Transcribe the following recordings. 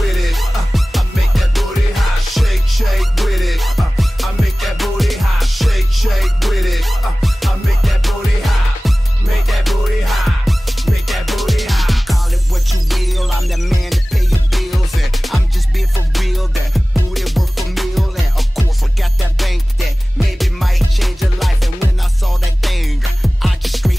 with it. Uh.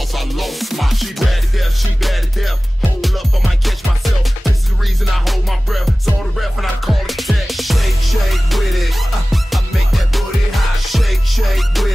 Cause I lost my She bad to death, she bad to death. Hold up, I might catch myself. This is the reason I hold my breath. Saw the ref and I call it text. Shake, shake with it. Uh, I make that booty hot. Shake, shake with it.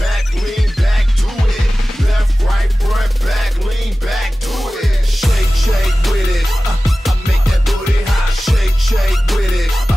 back, lean back, do it. Left, right, front, back, lean back, do it. Shake, shake with it. Uh, I make that booty hot. Shake, shake with it.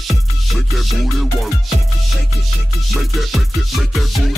Make that booty work. Make that, make that, make that booty.